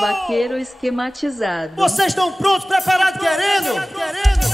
vaqueiro esquematizado. Vocês estão prontos, preparados, querendo? Querendo?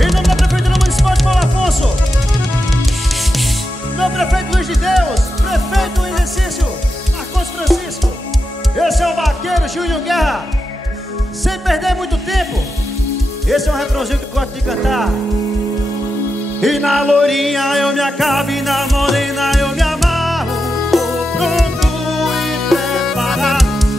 Em nome da Prefeitura Municipal de Paulo Afonso, meu prefeito Luiz de Deus, prefeito em exercício, Marcos Francisco, esse é o vaqueiro Júnior Guerra, sem perder muito tempo, esse é um refrãozinho que eu gosto de cantar. E na lourinha eu me acabo e na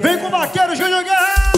Vem com o vaqueiro Júnior Guerra!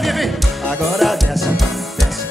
Vem! Agora desce, desce,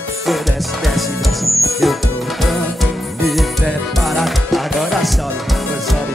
desce, desce, desce Eu tô pronto e preparado Agora sobe, ô sobe,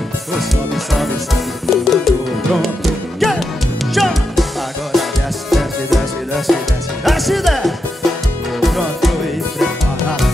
sobe, sobe, sobe Eu tô pronto Que? Chama! Agora desce, desce, desce, desce, desce Desce, desce! Tô pronto e preparado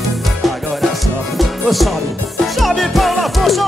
Agora sobe, ô sobe Sobe, Paulo Afonso!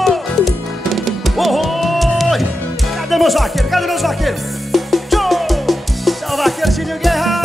Oi! Cadê meus vaqueiros? Cadê meus vaqueiros? Tchô! Seu vaqueiro Sininho Guerra!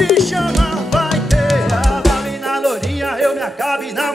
Se chama, vai ter a na lourinha. Eu me acabo e na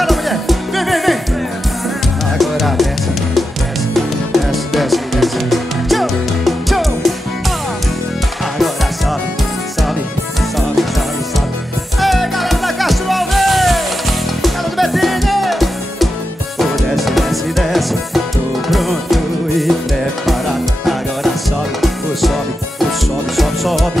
desce Tô pronto e preparado. Agora sobe, ô sobe, ô sobe, sobe, sobe.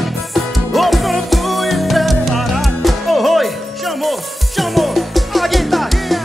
Ô pronto e preparado. Ô oi, chamou, chamou. A guitarrinha.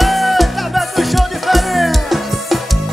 Eita, Beto, show diferente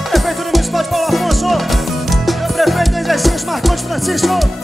Prefeitura Municipal de Paulo Afonso. Prefeito em exercício, Marcos Francisco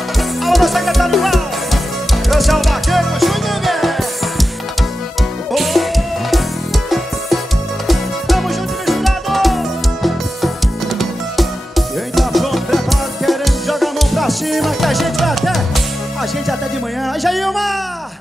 a gente até de manhã Jailma!